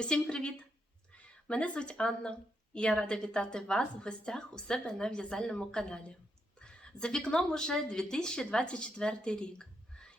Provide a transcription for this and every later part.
Усім привіт! Мене звуть Анна, і я рада вітати вас в гостях у себе на в'язальному каналі. За вікном уже 2024 рік.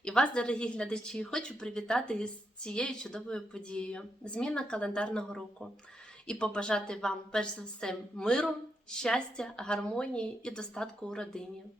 І вас, дорогі глядачі, хочу привітати з цією чудовою подією зміна календарного року і побажати вам, перш за все, миру, щастя, гармонії і достатку у родині.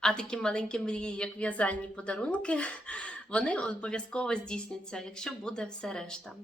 А такі маленькі мрії, як в'язальні подарунки, вони обов'язково здійсняться, якщо буде все решта.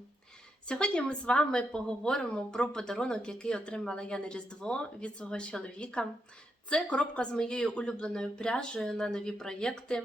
Сьогодні ми з вами поговоримо про подарунок, який отримала я на Різдво від свого чоловіка. Це коробка з моєю улюбленою пряжею на нові проєкти,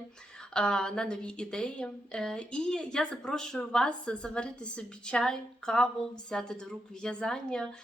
на нові ідеї. Е, І я запрошую вас заварити собі чай, каву, взяти до рук в'язання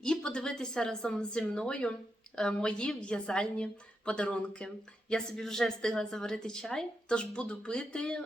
і подивитися разом зі мною е, мої в'язальні подарунки. Я собі вже встигла заварити чай, тож буду пити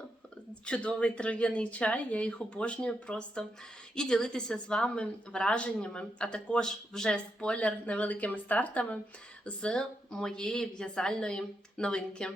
чудовий трав'яний чай, я їх обожнюю просто. І ділитися з вами враженнями, а також вже спойлер невеликими стартами з моєї в'язальної новинки.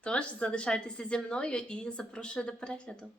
Тож залишайтеся зі мною і запрошую до перегляду.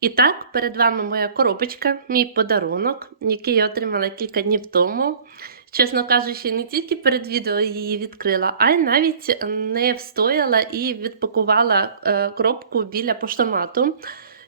І так, перед вами моя коробочка, мій подарунок, який я отримала кілька днів тому. Чесно кажучи, не тільки перед відео її відкрила, а й навіть не встояла і відпакувала е, коробку біля поштомату,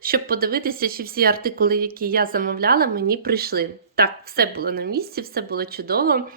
щоб подивитися, чи всі артикули, які я замовляла, мені прийшли. Так, все було на місці, все було чудово.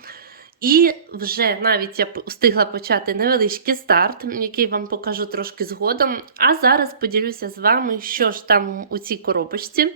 І вже навіть я встигла почати невеличкий старт, який вам покажу трошки згодом. А зараз поділюся з вами, що ж там у цій коробочці.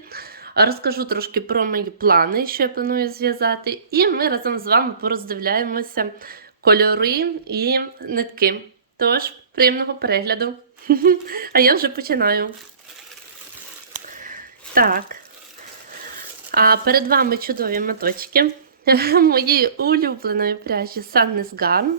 Розкажу трошки про мої плани, що я планую зв'язати, і ми разом з вами пороздивляємося кольори і нитки. Тож, приємного перегляду. А я вже починаю. Так. А перед вами чудові моточки моєї улюбленої пряжі Sunnis Garn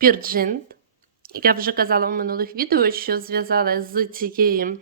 Pure Я вже казала в минулих відео, що зв'язала з цієї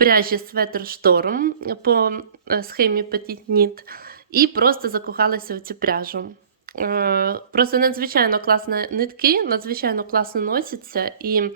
пряжі Sweater Storm по е, схемі Petit Knit і просто закохалася в цю пряжу. Е, Просто надзвичайно класні нитки, надзвичайно класно носяться і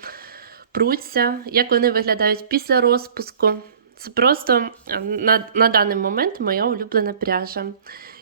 пруться, як вони виглядають після розпуску. Це просто е, на, на даний момент моя улюблена пряжа.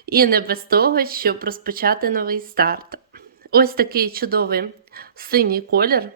І не без того, щоб розпочати новий старт. Ось такий чудовий синій колір.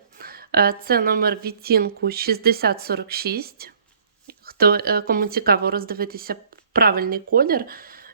Це номер відтінку 6046. Хто е, кому цікаво роздивитися правильний колір,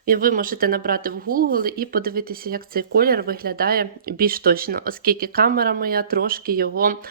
ви можете набрати в Google і подивитися, як цей колір виглядає більш точно, оскільки камера моя трошки його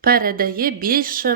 передає більш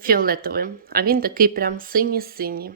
фіолетовим. А він такий прям синій-синій.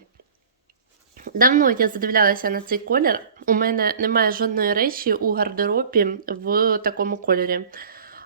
Давно я задивлялася на цей колір. У мене немає жодної речі у гардеробі в такому кольорі.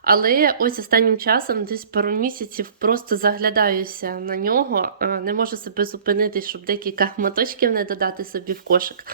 Але ось останнім часом, десь пару місяців, просто заглядаюся на нього, не можу себе зупинити, щоб декілька моточків не додати собі в кошик.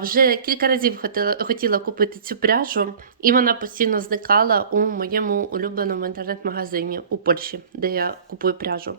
Вже кілька разів хотіла, хотіла купити цю пряжу, і вона постійно зникала у моєму улюбленому інтернет-магазині у Польщі, де я купую пряжу.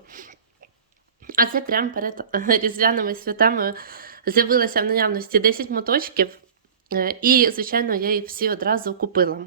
А це прямо перед різдвяними святами з'явилося в наявності 10 моточків, е, і, звичайно, я їх всі одразу купила.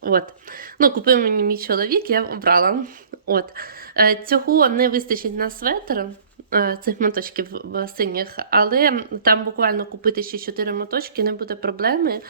От. Ну, Купив мені мій чоловік, я обрала. От. Е, цього не вистачить на светр, е, цих моточків синіх, але там буквально купити ще 4 моточки не буде проблеми,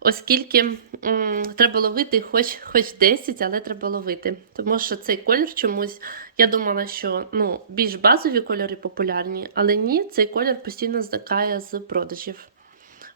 оскільки м, треба ловити хоч хоч 10, але треба ловити. Тому що цей колір чомусь, я думала, що ну, більш базові кольори популярні, але ні, цей колір постійно зникає з продажів,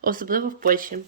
особливо в Польщі.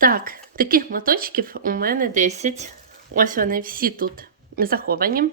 Так, таких моточків у мене 10. Ось вони всі тут заховані.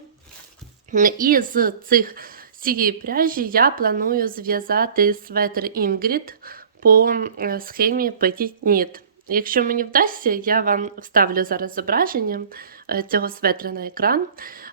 І з цих цієї пряжі я планую зв'язати светр Ingrid по е, схемі Petit Knit. Якщо мені вдасться, я вам вставлю зараз зображення е, цього светра на екран.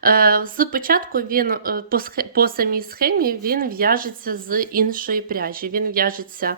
Е, Спочатку він по, по самій схемі він в'яжеться з іншої пряжі. Він в'яжеться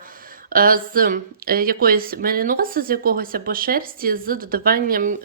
з якоїсь меріноси, з якогось або шерсті з додаванням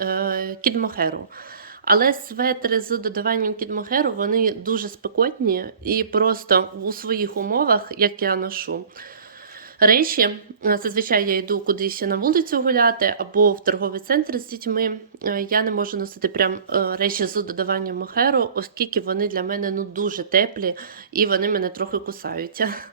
кідмохеру. Але светри з додаванням кідмохеру вони дуже спекотні і просто у своїх умовах, як я ношу, речі. Е, Зазвичай я йду кудись на вулицю гуляти або в торговий центр з дітьми. Е, Я не можу носити прям е, речі з додаванням мохеру, оскільки вони для мене ну дуже теплі і вони мене трохи кусаються.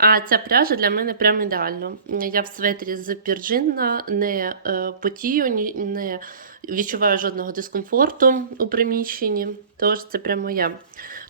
А ця пряжа для мене прям ідеально. Я в светрі з пірджинна не потію, не відчуваю жодного дискомфорту у приміщенні. Тож це прям моя.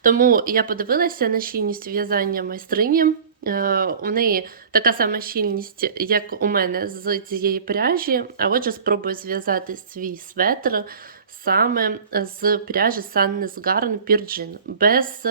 Тому я подивилася на щільність в'язання майстрині. Е, У неї така сама щільність, як у мене з цієї пряжі. А отже, спробую зв'язати свій светр саме з пряжі Sunnes Garn Purgin, без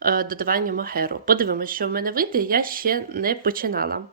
е, додавання мохеру. Подивимося, що в мене вийде, я ще не починала.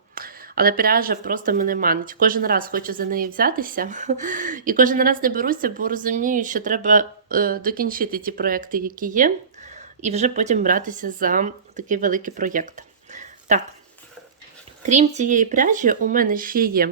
Але пряжа просто мене манить. Кожен раз хочу за неї взятися. І кожен раз не беруся, бо розумію, що треба е, докінчити ті проекти, які є, і вже потім братися за такий великий проєкт. Так, крім цієї пряжі, у мене ще є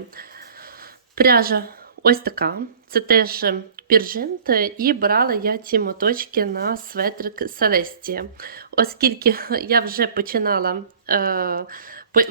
пряжа ось така. Це теж е, піржинт, і брала я ці моточки на светрик Селестія. Оскільки я вже починала. Е,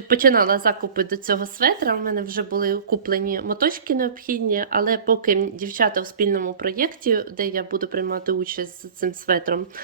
Починала закупи до цього светра. У мене вже були куплені моточки необхідні, але поки дівчата в спільному проєкті, де я буду приймати участь з цим светром, е,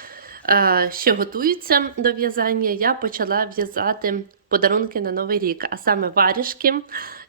ще готуються до в'язання, я почала в'язати подарунки на Новий рік, а саме варіжки,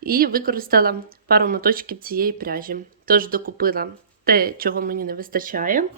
і використала пару моточків цієї пряжі. Тож докупила те, чого мені не вистачає.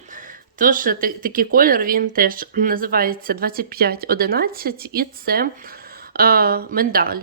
Тож такий колір він теж називається 2511, і це е, мендаль.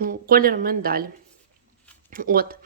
Ну, Колір мендаль. От.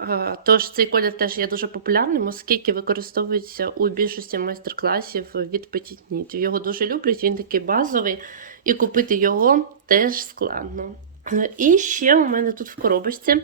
Е, Тож цей колір теж є дуже популярним, оскільки використовується у більшості майстер-класів від Petit Knit. Його дуже люблять, він такий базовий, і купити його теж складно. Е, І ще у мене тут в коробочці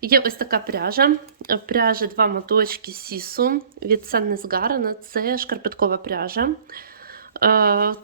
є ось така пряжа. Е, Пряжа два моточки сісу від Garden. Це шкарпеткова пряжа.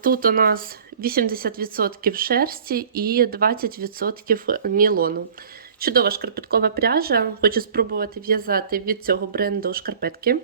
Тут у нас 80% шерсті і 20% нілону. Чудова шкарпеткова пряжа. Хочу спробувати в'язати від цього бренду шкарпетки.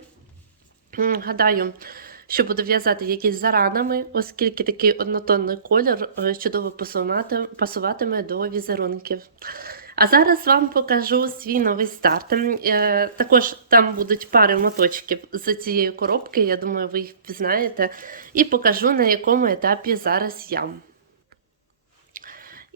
Гадаю, що буду в'язати якісь заранами, оскільки такий однотонний колір е, чудово пасуватиме до візерунків. А зараз вам покажу свій новий старт. Е, Також там будуть пари моточків з цієї коробки, я думаю, ви їх впізнаєте. І покажу, на якому етапі зараз я.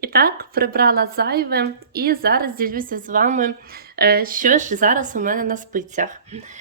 І так, прибрала зайве, і зараз ділюся з вами, е, що ж зараз у мене на спицях.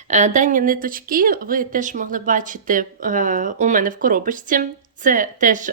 Е, Дані ниточки ви теж могли бачити е, у мене в коробочці. Це теж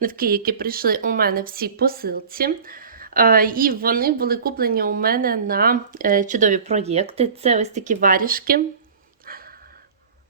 нитки, які прийшли у мене всі посилці. І вони були куплені у мене на чудові проєкти. Це ось такі варіжки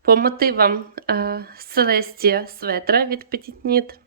по мотивам Celestia светра від Petit Knit. Е,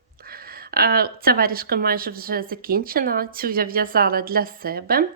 Ця варіжка майже вже закінчена. Цю я в'язала для себе.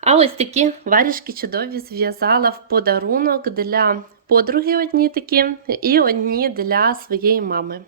А ось такі варіжки чудові зв'язала в подарунок для подруги одні такі, і одні для своєї мами.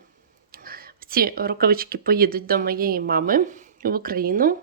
Ці рукавички поїдуть до моєї мами в Україну.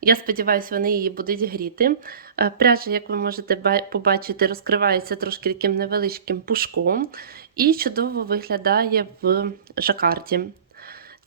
Я сподіваюся, вони її будуть гріти. Е, Пряжа, як ви можете побачити, розкривається трошки таким невеличким пушком і чудово виглядає в жакарді.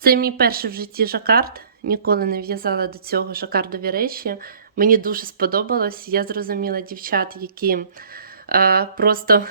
Це мій перший в житті жакард. Ніколи не в'язала до цього жакардові речі. Мені дуже сподобалось. Я зрозуміла дівчат, які е, просто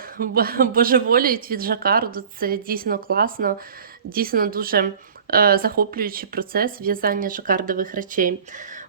божеволюють від жакарду. Це дійсно класно, дійсно дуже е, захоплюючий процес в'язання жакардових речей.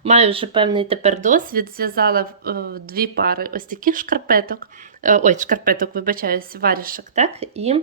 Маю вже певний тепер досвід. Зв'язала е, дві пари ось таких шкарпеток. Е, ой, шкарпеток, вибачаюсь, варішок, так? І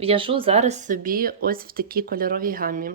в'яжу зараз собі ось в такій кольоровій гамі.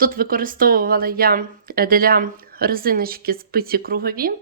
Тут використовувала я е, для резиночки спиці кругові.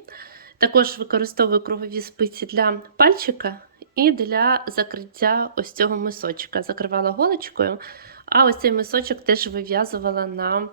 Також використовую кругові спиці для пальчика і для закриття ось цього мисочка. Закривала голочкою, а ось цей мисочок теж вив'язувала на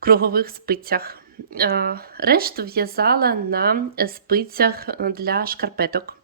кругових спицях. Е, Решту в'язала на спицях для шкарпеток.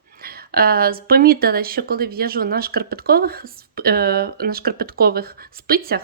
Е, Помітила, що коли в'яжу на шкарпеткових, на шкарпеткових спицях,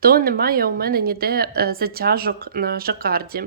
то немає у мене ніде е, затяжок на жакарді.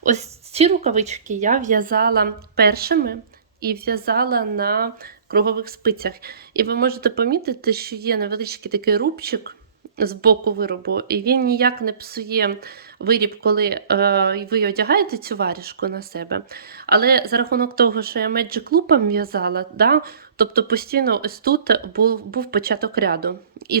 Ось ці рукавички я в'язала першими і в'язала на кругових спицях. І ви можете помітити, що є невеличкий такий рубчик з боку виробу, і він ніяк не псує виріб, коли е, ви одягаєте цю варіжку на себе. Але за рахунок того, що я Loop в'язала, да, тобто постійно ось тут був, був початок ряду. І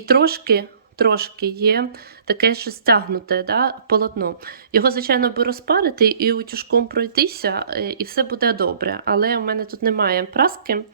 трошки. Трошки є таке що стягнуте да, полотно. Його, звичайно, би розпарити і утюжком пройтися, е, і все буде добре. Але у мене тут немає праски.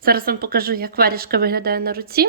Зараз вам покажу, як варіжка виглядає на руці.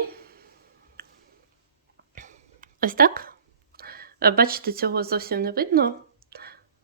Ось так. Е, Бачите, цього зовсім не видно.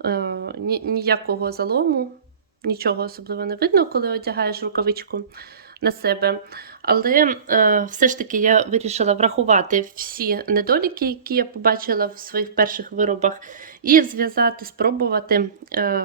Е, ні- Ніякого залому, нічого особливо не видно, коли одягаєш рукавичку на себе. Але е, все ж таки я вирішила врахувати всі недоліки, які я побачила в своїх перших виробах, і зв'язати, спробувати е,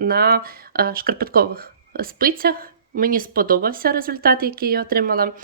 на е, шкарпеткових спицях. Мені сподобався результат, який я отримала.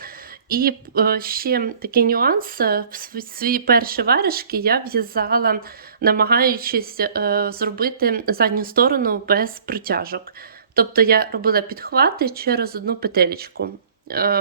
І е, ще такий нюанс: е, в св- свої перші варежки я в'язала, намагаючись е, зробити задню сторону без протяжок. Тобто я робила підхвати через одну петелечку.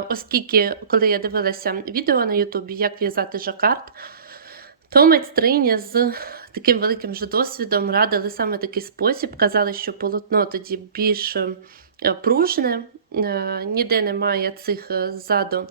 Оскільки, коли я дивилася відео на Ютубі, як в'язати жакард, то майстрині з таким великим же досвідом радили саме такий спосіб. Казали, що полотно тоді більш пружне, е, ніде немає цих е, ззаду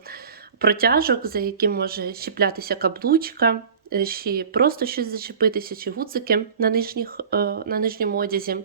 протяжок, за які може щіплятися каблучка, е, чи просто щось зачепитися, чи гудзики на, нижніх, е, на нижньому одязі. Е,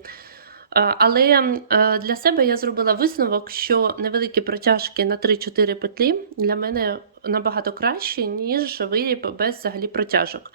Але е, для себе я зробила висновок, що невеликі протяжки на 3-4 петлі для мене набагато краще, ніж виріб без взагалі протяжок.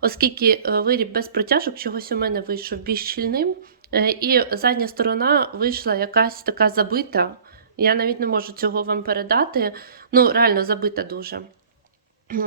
Оскільки е, виріб без протяжок чогось у мене вийшов більш щільним, е, і задня сторона вийшла якась така забита. Я навіть не можу цього вам передати. Ну, реально забита дуже.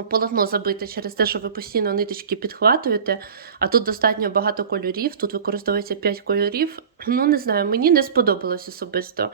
Полотно забите через те, що ви постійно ниточки підхватуєте, а тут достатньо багато кольорів, тут використовується 5 кольорів. Ну, не знаю, мені не сподобалось особисто.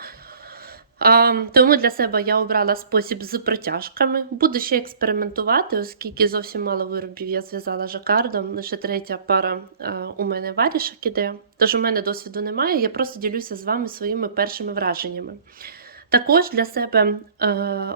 Тому для себе я обрала спосіб з протяжками. Буду ще експериментувати, оскільки зовсім мало виробів я зв'язала жакардом, лише третя пара у мене варішок іде. Тож у мене досвіду немає, я просто ділюся з вами своїми першими враженнями. Також для себе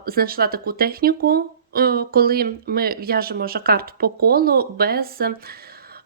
знайшла таку техніку, е, коли ми в'яжемо жакард по колу без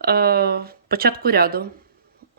е, початку ряду.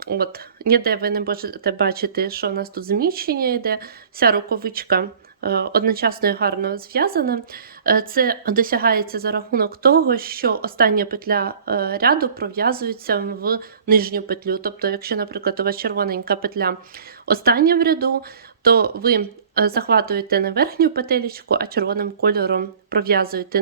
От, ніде ви не можете бачити, що у нас тут зміщення йде. Вся рукавичка е, одночасно і гарно зв'язана. Е, Це досягається за рахунок того, що остання петля е, ряду пров'язується в нижню петлю. Тобто, якщо, наприклад, у вас червоненька петля остання в ряду, то ви захватуєте не верхню петелечку, а червоним кольором пров'язуєте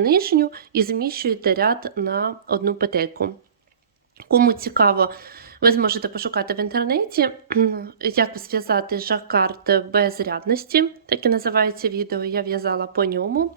нижню і зміщуєте ряд на одну петельку. Кому цікаво, ви зможете пошукати в інтернеті, як зв'язати жакард без рядності, так і називається відео. Я в'язала по ньому.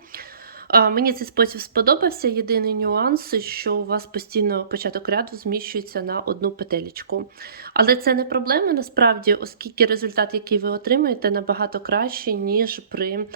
Мені цей спосіб сподобався. Єдиний нюанс, що у вас постійно початок ряду зміщується на одну петелечку. Але це не проблема насправді, оскільки результат, який ви отримаєте, набагато кращий, ніж при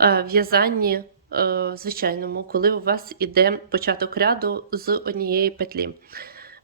е, в'язанні е, звичайному, коли у вас іде початок ряду з однієї петлі.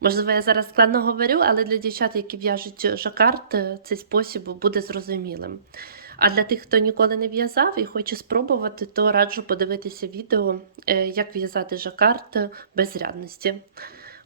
Можливо, я зараз складно говорю, але для дівчат, які в'яжуть жакард, цей спосіб буде зрозумілим. А для тих, хто ніколи не в'язав і хоче спробувати, то раджу подивитися відео, е, як в'язати жакард без рядності.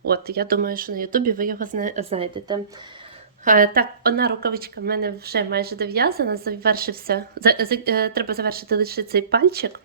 От, я думаю, що на Ютубі ви його знайдете. Е, Так, одна рукавичка в мене вже майже дов'язана, завершився. за- е, Треба завершити лише цей пальчик,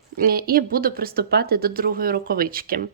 і буду приступати до другої рукавички.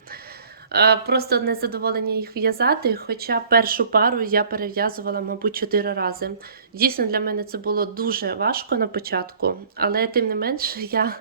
Е, Просто одне задоволення їх в'язати, хоча першу пару я перев'язувала, мабуть, чотири рази. Дійсно, для мене це було дуже важко на початку, але тим не менше я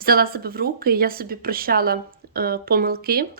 взяла себе в руки, я собі прощала е, помилки.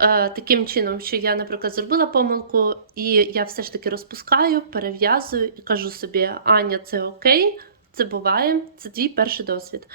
е, Таким чином, що я, наприклад, зробила помилку, і я все ж таки розпускаю, перев'язую і кажу собі: Аня, це окей, це буває, це твій перший досвід.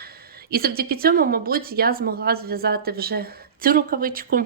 І завдяки цьому, мабуть, я змогла зв'язати вже цю рукавичку,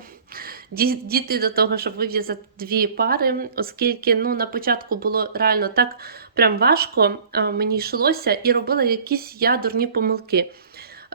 ді- дійти до того, щоб вив'язати дві пари, оскільки ну, на початку було реально так прям важко, мені йшлося, і робила якісь я дурні помилки.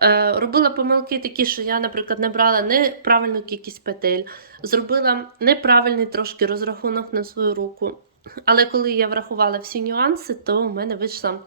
Е, Робила помилки такі, що я, наприклад, набрала неправильну кількість петель, зробила неправильний трошки розрахунок на свою руку. Але коли я врахувала всі нюанси, то у мене вийшла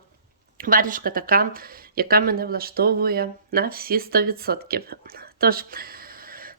варіжка така, яка мене влаштовує на всі 100%. Тож,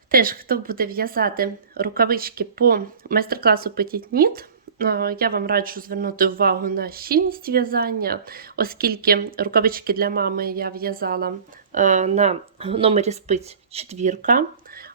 Теж, хто буде в'язати рукавички по майстер-класу Petit Knit, е, я вам раджу звернути увагу на щільність в'язання, оскільки рукавички для мами я в'язала е, на номері спиць четвірка,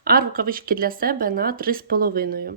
а рукавички для себе на 3,5.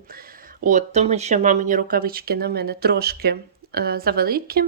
От, тому що мамині рукавички на мене трошки е, завеликі,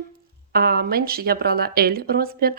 а менше я брала L розмір,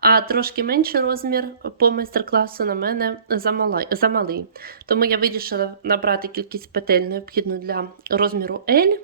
а трошки менший розмір по майстер-класу на мене замалий. Тому я вирішила набрати кількість петель необхідну для розміру L,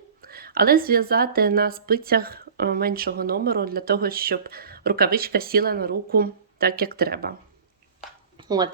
але зв'язати на спицях е, меншого номеру для того, щоб рукавичка сіла на руку так, як треба. От.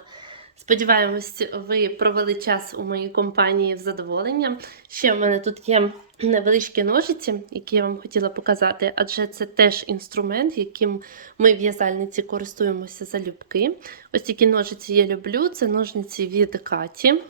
Сподіваємось, ви провели час у моїй компанії в задоволення. Ще в мене тут є невеличкі ножиці, які я вам хотіла показати, адже це теж інструмент, яким ми в'язальниці користуємося залюбки. Ось такі ножиці я люблю. Це ножниці від Каті.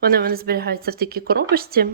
Вони в мене зберігаються в такій коробочці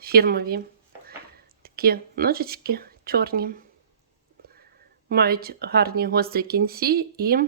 фірмові. Такі ножички чорні. Мають гарні гострі кінці і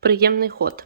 приємний ход.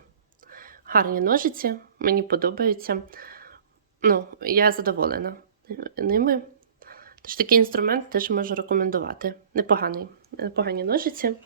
Гарні ножиці, мені подобаються. Ну, я задоволена ними. Тож такий інструмент теж можу рекомендувати. Непоганий. Непогані ножиці.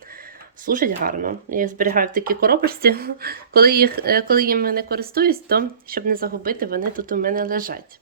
Служать гарно. Я їх зберігаю в такій коробочці. Коли, їх, е, коли їм не користуюсь, то щоб не загубити, вони тут у мене лежать.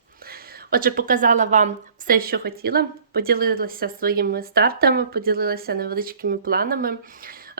Отже, показала вам все, що хотіла, поділилася своїми стартами, поділилася невеличкими планами.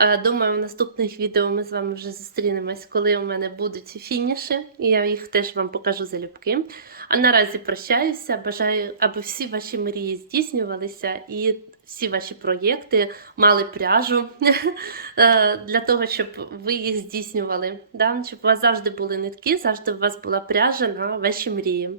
Е, Думаю, в наступних відео ми з вами вже зустрінемось, коли у мене будуть фініші, і я їх теж вам покажу залюбки. А наразі прощаюся. Бажаю, аби всі ваші мрії здійснювалися і всі ваші проєкти мали пряжу е, для того, щоб ви їх здійснювали. Щоб у вас завжди були нитки, завжди у вас була пряжа на ваші мрії.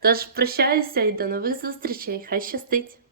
Тож прощаюся і до нових зустрічей. Хай щастить!